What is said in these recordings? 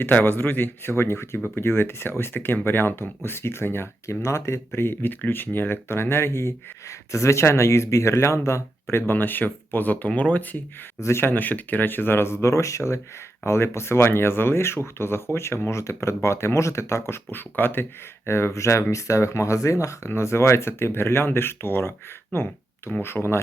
Вітаю вас, друзі! Сьогодні хотів би поділитися ось таким варіантом освітлення кімнати при відключенні електроенергії. Це звичайна USB-гірлянда, придбана ще в позатому році. Звичайно, що такі речі зараз здорожчали, але посилання я залишу. Хто захоче, можете придбати. Можете також пошукати е, вже в місцевих магазинах. Називається тип гірлянди штора. Ну, тому що вона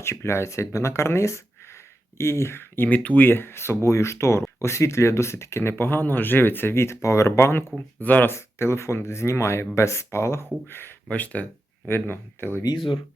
чіпляється якби на карниз і імітує собою штору. Освітлює досить таки непогано, живиться від павербанку. Зараз телефон знімає без спалаху. Бачите, видно телевізор,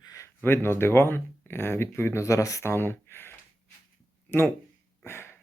видно диван. Е, Відповідно, зараз стану. Ну,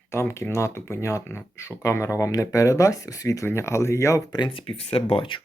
там кімнату, понятно, що камера вам не передасть освітлення, але я, в принципі, все бачу.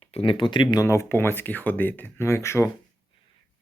Тобто не потрібно навпомацьки ходити. Ну, якщо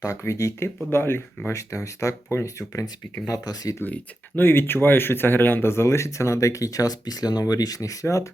так відійти подалі, бачите, ось так повністю, в принципі, кімната освітлюється. Ну і відчуваю, що ця гірлянда залишиться на деякий час після новорічних свят,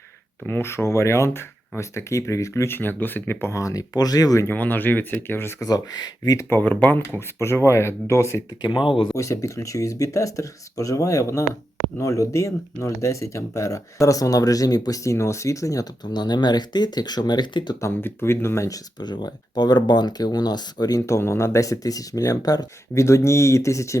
тому що варіант ось такий при відключеннях досить непоганий. По живленню вона живиться, як я вже сказав, від павербанку, споживає досить таки мало. Ось я підключив USB-тестер, споживає вона 0,1-0,10 ампера. Зараз вона в режимі постійного освітлення, тобто вона не мерехтить. Якщо мерехтить, то там відповідно менше споживає. Павербанки у нас орієнтовно на 10 тисяч мА. Від 1 тисячі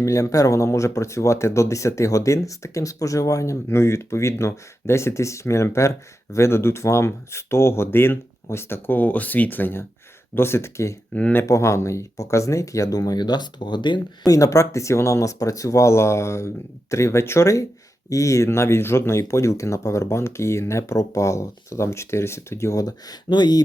мА вона може працювати до 10 годин з таким споживанням. Ну і відповідно 10 тисяч мА видадуть вам 100 годин ось такого освітлення. Досить таки непоганий показник, я думаю, да, 100 годин. Ну і на практиці вона в нас працювала 3 вечори, і навіть жодної поділки на павербанк її не пропало. Це там 4 світодіода. Ну і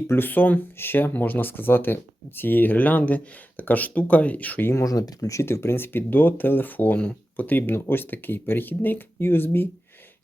плюсом ще можна сказати цієї гірлянди така штука, що її можна підключити в принципі до телефону. Потрібно ось такий перехідник USB,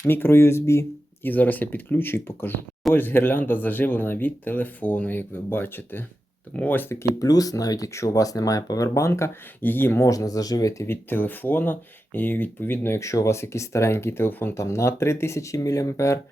мікро-USB. І зараз я підключу і покажу. Ось гірлянда заживлена від телефону, як ви бачите. Тому ось такий плюс, навіть якщо у вас немає павербанка, її можна заживити від телефона. І відповідно, якщо у вас якийсь старенький телефон там на 3000 мА,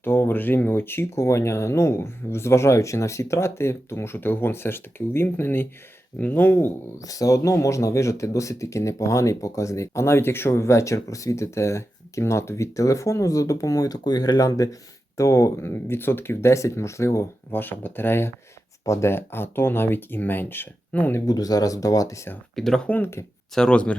то в режимі очікування, ну, зважаючи на всі трати, тому що телефон все ж таки увімкнений, ну, все одно можна вижити досить таки непоганий показник. А навіть якщо ви ввечері просвітите кімнату від телефону за допомогою такої гірлянди, то відсотків 10, можливо, ваша батарея впаде, а то навіть і менше. Ну, не буду зараз вдаватися в підрахунки. Це розмір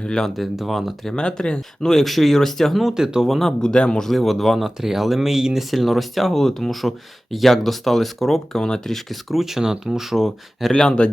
гірлянди 2 на 3 метри. Ну, якщо її розтягнути, то вона буде, можливо, 2 на 3. Але ми її не сильно розтягували, тому що як достали з коробки, вона трішки скручена, тому що гірлянда,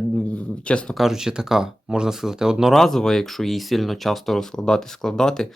чесно кажучи, така, можна сказати, одноразова, якщо її сильно часто розкладати, складати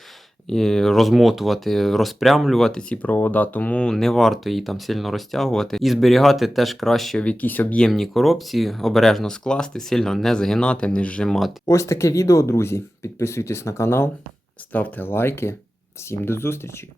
розмотувати, розпрямлювати ці провода, тому не варто її там сильно розтягувати. І зберігати теж краще в якійсь об'ємній коробці, обережно скласти, сильно не згинати, не зжимати. Ось таке відео, друзі. Підписуйтесь на канал, ставте лайки. Всім до зустрічі!